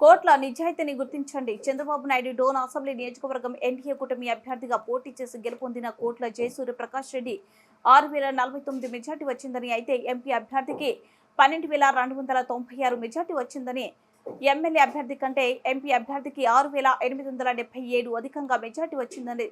కోట్ల నిజాయితీని గుర్తించండి. చంద్రబాబు నాయుడు డోన్ అసెంబ్లీ నియోజకవర్గం ఎన్డీఏ కూటమి అభ్యర్థిగా పోటీ చేసి గెలుపొందిన కోట్ల జయసూర్య ప్రకాష్ రెడ్డి ఆరు వేల నలభై తొమ్మిది మెజార్టీ వచ్చిందని అయితే ఎంపీ అభ్యర్థికి పన్నెండు వేల రెండు వందల తొంభై ఆరు మెజార్టీ వచ్చిందని ఎమ్మెల్యే అభ్యర్థి కంటే ఎంపీ అభ్యర్థికి ఆరు వేల ఎనిమిది వందల డెబ్బై ఏడు అధికంగా మెజార్టీ వచ్చిందని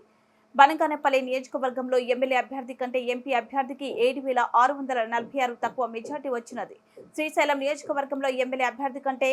బనగానపల్లి నియోజకవర్గంలో ఎమ్మెల్యే అభ్యర్థి కంటే ఎంపీ అభ్యర్థికి ఏడు వేల ఆరు వందల నలభై ఆరు తక్కువ మెజార్టీ వచ్చినది. శ్రీశైలం నియోజకవర్గంలో ఎమ్మెల్యే అభ్యర్థి కంటే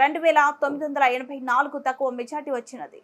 రెండు వేల తొమ్మిది వందల ఎనభై నాలుగు తక్కువ మెజార్టీ వచ్చినది.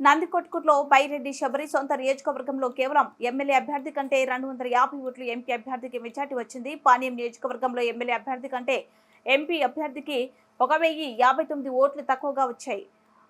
నందికొట్కుట్లో బైరెడ్డి శబరి సొంత నియోజకవర్గంలో కేవలం ఎమ్మెల్యే అభ్యర్థి కంటే రెండు వందల యాభై ఓట్లు ఎంపీ అభ్యర్థికి మెజార్టీ వచ్చింది. పానీయం నియోజకవర్గంలో ఎమ్మెల్యే అభ్యర్థి కంటే ఎంపీ అభ్యర్థికి ఒక వెయ్యి యాభై తొమ్మిది ఓట్లు తక్కువగా వచ్చాయి.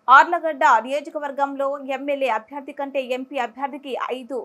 ఆర్లగడ్డ నియోజకవర్గంలో ఎమ్మెల్యే అభ్యర్థి కంటే ఎంపీ అభ్యర్థికి ఐదు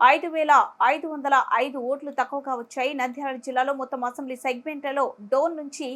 ఐదు వేల ఐదు వందల ఐదు ఓట్లు తక్కువగా వచ్చాయి. నంద్యాల జిల్లాలో మొత్తం అసెంబ్లీ సెగ్మెంట్లలో డోన్ నుంచి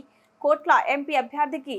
కోట్ల ఎంపీ అభ్యర్థికి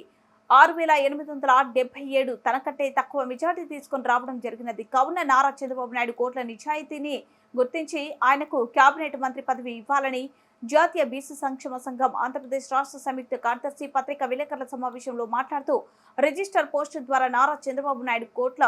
ఆరు వేల ఎనిమిది వందల డెబ్బై ఏడు తనకంటే తక్కువ మెజార్టీ తీసుకొని రావడం జరిగినది. కావున నారా చంద్రబాబు నాయుడు కోట్ల నిజాయితీని గుర్తించి ఆయనకు కేబినెట్ మంత్రి పదవి ఇవ్వాలని జాతీయ బీసీ సంక్షేమ సంఘం ఆంధ్రప్రదేశ్ రాష్ట్ర సంయుక్త కార్యదర్శి పత్రికా విలేకరుల సమావేశంలో మాట్లాడుతూ రిజిస్టర్ పోస్టు ద్వారా నారా చంద్రబాబు నాయుడు కోట్ల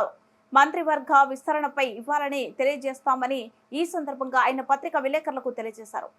మంత్రివర్గ విస్తరణపై ఇవ్వాలని తెలియజేస్తామని ఈ సందర్భంగా ఆయన పత్రికా విలేకరులకు తెలియజేశారు.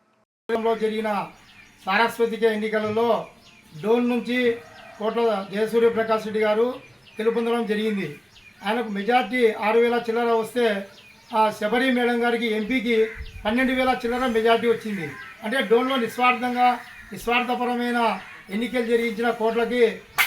జరిగిన సారస్వతిక ఎన్నికలలో డోన్ నుంచి కోట్ల జయసూర్య ప్రకాష్ రెడ్డి గారు తెలుపొందడం జరిగింది. ఆయనకు మెజార్టీ ఆరు వేల చిల్లర వస్తే ఆ శబరి మేడం గారికి ఎంపీకి పన్నెండు వేల చిల్లర మెజార్టీ వచ్చింది. అంటే డోన్లో నిస్వార్థంగా నిస్వార్థపరమైన ఎన్నికలు జరిగించిన కోట్లకి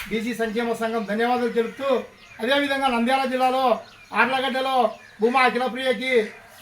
బీసీ సంక్షేమ సంఘం ధన్యవాదాలు తెలుపుతూ అదేవిధంగా నంద్యాల జిల్లాలో ఆర్లగడ్డలో భూమా అఖిలప్రియకి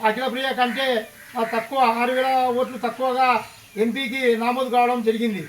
అఖిలప్రియ కంటే తక్కువ ఆరు వేల ఓట్లు తక్కువగా ఎంపీకి నామోదు కావడం జరిగింది.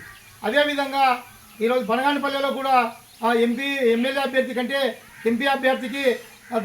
అదేవిధంగా ఈరోజు బనగానిపల్లెలో కూడా ఆ ఎంపీ ఎమ్మెల్యే అభ్యర్థి కంటే ఎంపీ అభ్యర్థికి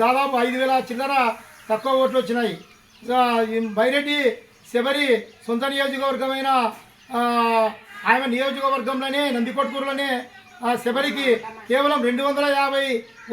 దాదాపు ఐదు వేల చిల్లర తక్కువ ఓట్లు వచ్చినాయి. బైరెడ్డి శబరి సొంత నియోజకవర్గమైన ఆమె ఆయన నియోజకవర్గంలోనే నందికొట్కూరులోనే ఆ శబరికి కేవలం రెండు వందల యాభై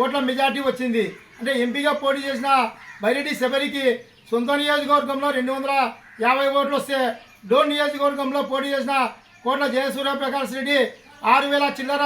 ఓట్ల మెజార్టీ వచ్చింది. అంటే ఎంపీగా పోటీ చేసిన బైరెడ్డి శబరికి సొంత నియోజకవర్గంలో రెండు వందల యాభై ఓట్లు వస్తే డోన్ నియోజకవర్గంలో పోటీ చేసిన కోట్ల జయసూర్య ప్రకాష్ రెడ్డి ఆరు వేల చిల్లర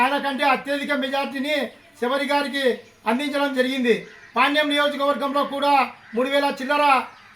ఆయన కంటే అత్యధిక మెజార్టీని శబరి గారికి అందించడం జరిగింది. పాండ్యం నియోజకవర్గంలో కూడా మూడు వేల చిల్లర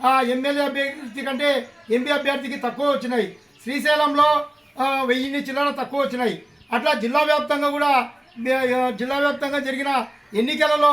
ఆ, ఎమ్మెల్యే అభ్యర్థి కంటే ఎంపీ అభ్యర్థికి తక్కువ వచ్చినాయి. శ్రీశైలంలో వెయ్యిన్ని చిల్లర తక్కువ వచ్చినాయి. అట్లా జిల్లా వ్యాప్తంగా కూడా జిల్లా వ్యాప్తంగా జరిగిన ఎన్నికలలో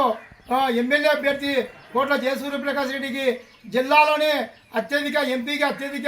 ఎమ్మెల్యే అభ్యర్థి కోట్ల జయసూర్య ప్రకాష్ రెడ్డికి జిల్లాలోనే అత్యధిక ఎంపీకి అత్యధిక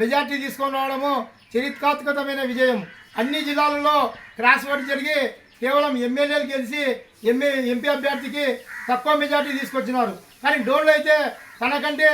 మెజార్టీ తీసుకొని రావడము చరిత్రాత్మకమైన విజయం. అన్ని జిల్లాలలో క్రాస్ ఓట్ జరిగి కేవలం ఎమ్మెల్యేలు గెలిచి ఎంఏ ఎంపీ అభ్యర్థికి తక్కువ మెజార్టీ తీసుకొచ్చినారు. కానీ డోన్లో అయితే తనకంటే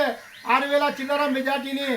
ఆరు వేల చిల్లర మెజార్టీని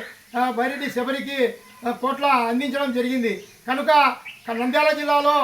బైరెడ్డి శబరికి కోట్ల అందించడం జరిగింది. కనుక నంద్యాల జిల్లాలో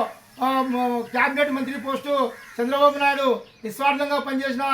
క్యాబినెట్ మంత్రి పోస్టు చంద్రబాబు నాయుడు నిస్వార్థంగా పనిచేసిన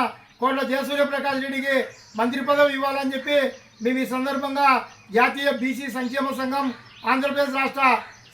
కోట్ల జయసూర్య ప్రకాష్ రెడ్డికి మంత్రి పదవి ఇవ్వాలని చెప్పి మేము ఈ సందర్భంగా జాతీయ బీసీ సంక్షేమ సంఘం ఆంధ్రప్రదేశ్ రాష్ట్ర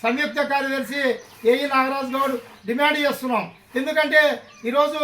సంయుక్త కార్యదర్శి ఏఈ నాగరాజ్ గౌడ్ డిమాండ్ చేస్తున్నాం. ఎందుకంటే ఈరోజు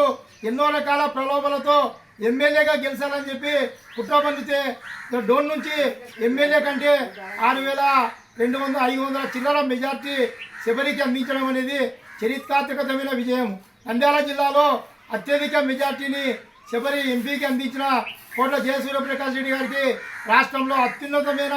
ఎన్నో రకాల ప్రలోభాలతో ఎమ్మెల్యేగా గెలిచాలని చెప్పి కుట్ర డోన్ నుంచి ఎమ్మెల్యే కంటే ఆరు వేల రెండు వందల ఐదు వందల చిల్లర మెజార్టీ శబరికి అందించడం అనేది చరిత్రాత్మకమైన విజయం. నంద్యాల జిల్లాలో అత్యధిక మెజార్టీని శబరి ఎంపీకి అందించిన కోట్ల జయసూర్య ప్రకాష్ రెడ్డి గారికి రాష్ట్రంలో అత్యున్నతమైన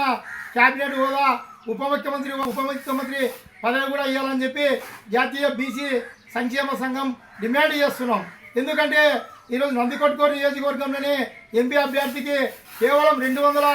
కేబినెట్ హోదా ఉప ముఖ్యమంత్రి ఉప ముఖ్యమంత్రి పదవి కూడా ఇవ్వాలని చెప్పి జాతీయ బీసీ సంక్షేమ సంఘం డిమాండ్ చేస్తున్నాం. ఎందుకంటే ఈరోజు నందికొట్కూరు నియోజకవర్గంలోని ఎంపీ అభ్యర్థికి కేవలం రెండు వందల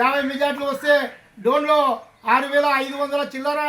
యాభై మెజార్టీలు వస్తే డోన్లో ఆరు వేల ఐదు వందల చిల్లర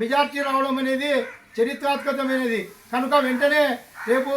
మెజార్టీ రావడం అనేది చరిత్రాత్మకమైనది. కనుక వెంటనే రేపు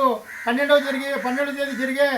పన్నెండవ జరిగే పన్నెండవ తేదీ జరిగే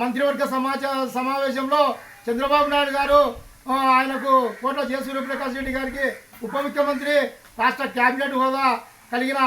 మంత్రివర్గ సమాచార సమావేశంలో చంద్రబాబు నాయుడు గారు ఆయనకు కోట్ల జయ సూర్యప్రకాష్ రెడ్డి గారికి ఉప ముఖ్యమంత్రి రాష్ట్ర క్యాబినెట్ హోదా కలిగిన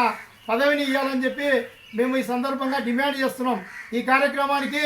పదవిని ఇవ్వాలని చెప్పి మేము ఈ సందర్భంగా డిమాండ్ చేస్తున్నాం. ఈ కార్యక్రమానికి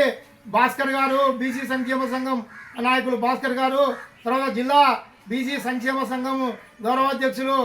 భాస్కర్ గారు బీసీ సంక్షేమ సంఘం నాయకులు భాస్కర్ గారు తర్వాత జిల్లా బీసీ సంక్షేమ సంఘం గౌరవాధ్యక్షులు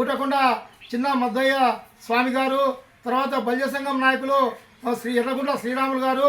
ఊటకొండ చిన్న మద్దయ్య స్వామి గారు తర్వాత బల్య సంఘం నాయకులు శ్రీ ఎర్రగుండ శ్రీరాములు గారు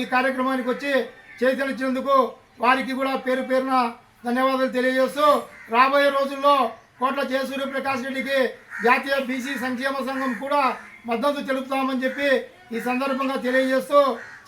ఈ కార్యక్రమానికి వచ్చి చేతనిచ్చినందుకు వారికి కూడా పేరు పేరున ధన్యవాదాలు తెలియజేస్తూ రాబోయే రోజుల్లో కోట్ల జయసూర్య ప్రకాష్ రెడ్డికి జాతీయ బీసీ సంక్షేమ సంఘం కూడా మద్దతు తెలుపుతామని చెప్పి ఈ సందర్భంగా తెలియజేస్తూ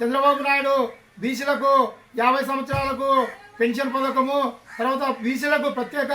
చంద్రబాబు నాయుడు బీసీలకు యాభై సంవత్సరాలకు పెన్షన్ పథకము తర్వాత బీసీలకు ప్రత్యేక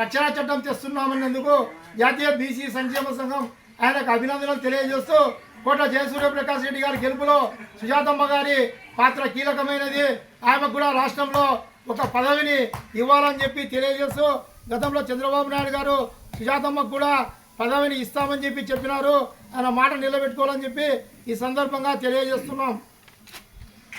రక్షణ చట్టం తెస్తున్నామన్నందుకు జాతీయ బీసీ సంక్షేమ సంఘం ఆయనకు అభినందనలు తెలియజేస్తూ కోట జయసూర్య ప్రకాష్ రెడ్డి గారి గెలుపులో సుజాతమ్మ గారి పాత్ర కీలకమైనది. ఆమెకు కూడా రాష్ట్రంలో ఒక పదవిని ఇవ్వాలని చెప్పి తెలియజేస్తూ గతంలో చంద్రబాబు నాయుడు గారు సుజాతమ్మకు కూడా పదవిని ఇస్తామని చెప్పి చెప్పినారు. ఆయన మాట నిలబెట్టుకోవాలని చెప్పి ఈ సందర్భంగా తెలియజేస్తున్నాం.